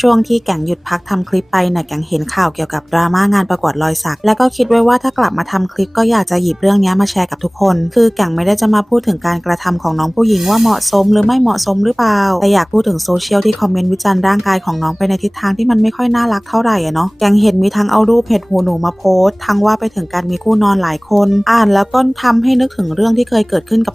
ช่วงที่แก่งหยุดพักทำคลิปไปเนี่ยแก่งเห็นข่าวเกี่ยวกับดราม่างานประกวดรอยสัก แล้วก็คิดไว้ว่าถ้ากลับมาทำคลิปก็อยากจะหยิบเรื่องนี้มาแชร์กับทุกคน คือแก่งไม่ได้จะมาพูดถึงการกระทำของน้องผู้หญิงว่าเหมาะสมหรือไม่เหมาะสมหรือเปล่า แต่อยากพูดถึงโซเชียลที่คอมเมนต์วิจารณ์ร่างกายของน้องไปในทิศทางที่มันไม่ค่อยน่ารักเท่าไหร่อะเนาะ แก่งเห็นมีทั้งเอารูปเห็ดหูหนูมาโพสทั้งว่าไปถึงการมีคู่นอนหลายคน อ่านแล้วก็ทำให้นึกถึงเรื่องที่เคยเกิดขึ้นกับ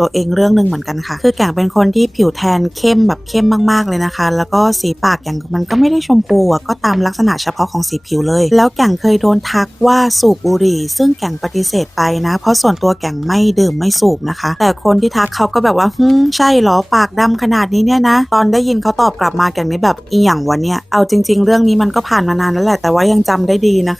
ตัวเองเรื่องหนึ่งเหมือนกันค่ะ คือแก่งเป็นคนที่ผิวแทนเข้มแบบเข้มมากๆเลยนะคะ แล้วก็สีปากแก่งมันก็ไไม่ได้ชมพูอะก็ตามลักษณะเฉพาะของสีผิวเลย แล้วแก่งเคยโดนทักว่าสูบบุหรี่ ซึ่งแก่งปฏิเสธไปนะ เพราะส่วนตัวแก่งไม่ดื่มไม่สูบนะคะ แต่คนที่ทักเขาก็แบบว่าฮึใช่เหรอปากดำขนาดนี้เนี่ยนะ ตอนได้ยินเขาตอบกลับมาแก่งนี่แบบอีหยังวะเนี่ยเอาจริง ๆ เรื่องนี้มันก็ผ่านมานานแล้วแหละแต่ว่ายังจำได้ดีนะ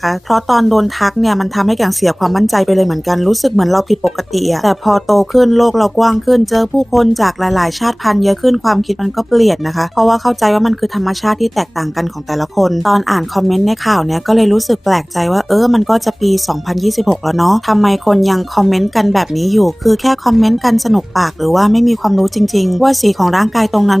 คะ เพราะตอนโดนทักเนี่ยมันทำให้แก่งเสียความมั่นใจไปเลยเหมือนกันรู้สึกเหมือนเราผิดปกติอะแต่พอโตขึ้นโลกเรากว้างขึ้นเจอผู้คนจากหลาย ๆ ชาติพันธุ์เยอะขึ้นความคิดมันก็เปลี่ยนนะคะ เพราะว่าเข้าใจว่ามันคือธรรมชาติที่แตกต่างกันของแต่ละคน ตอนอ่านคอมเมนต์ในข่าวเนี่ยก็เลยรู้สึกแปลกใจว่าเออมันก็จะปี 2026 แล้วเนาะทำไมคนยังคอมเมนต์กันแบบนี้อยู่ คือแค่คอมเมนต์กันสนุกปากหรือว่าไม่มีความรู้จริง ๆ ว่าสีของร่างกายตรงนั้น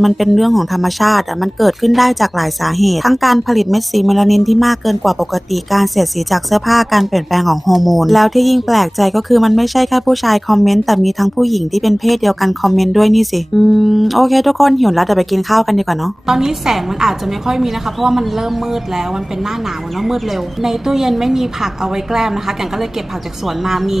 มันเป็นเรื่องของธรรมชาติอะมันเกิดขึ้นได้จากหลายสาเหตุ ทั้งการผลิตเม็ดสีเมลานินที่มากเกินกว่าปกติการเสียดสีจากเสื้อผ้าการเปลี่ยนแปลงของฮอร์โมนแล้วที่ยิ่งแปลกใจก็คือมันไม่ใช่แค่ผู้ชายคอมเมนต์แต่มีทั้งผู้หญิงที่เป็นเพศเดียวกันคอมเมนต์ด้วยนี่สิอืมโอเค ทุกคนหิวแล้วเดี๋ยวไปกินข้าวกันดีกว่าเนาะตอนนี้แสงมันอาจจะไม่ค่อยมีนะคะ เพราะว่ามันเริ่มมืดแล้วมันเป็นหน้าหนาวเนาะมืดเร็ว ในตู้เย็นไม่มีผักเอาไว้แกล้มนะคะแก่งก็เลยเก็บผักจากสวนมามี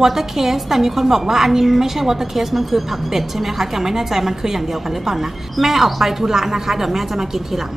water case แต่มีคนบอกว่าอันนี้ไม่ใช่ water case มันคือผักเป็ดใช่ไหมคะแก่งไม่แน่ใจมันคืออย่างเดียวกันหรือเปล่านะ แม่ออกไปธุระนะคะ เดี๋ยวแม่จะมากินทีหลัง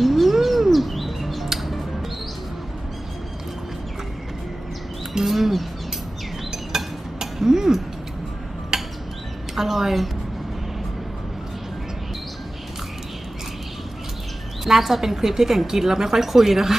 อืมอืม อืม อร่อย น่าจะเป็นคลิปที่แก่งกินแล้วไม่ค่อยคุยนะคะ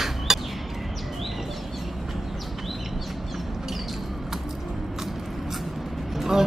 โอ้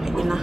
ไปกินนะ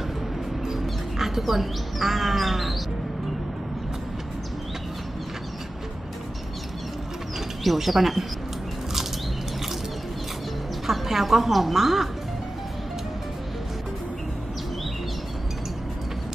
อะทุกคน อ่าหิวใช่ปะเนี่ยผักแพรวก็หอมมาก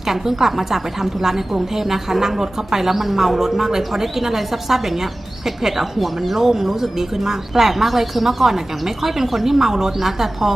ก่นเพิ่งกลับมาจากไปทำธุระในกรุงเทพนะคะ นั่งรถเข้าไปแล้วมันเมารถมากเลยพอได้กินอะไรซับๆอย่างเงี้ยเผ็ดๆอะหัวมันโล่งรู้สึกดีขึ้นมาก แปลกมากเลยคือเมื่อก่อนอะแก่งไม่ค่อยเป็นคนที่เมารถนะ แต่พอ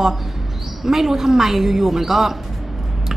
ไม่รู้ทำไมอยู่ๆมันก็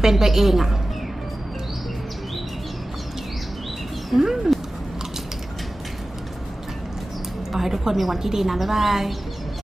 เป็นไปเองอะอืมขอให้ทุกคนมีวันที่ดีนะ บ๊ายบาย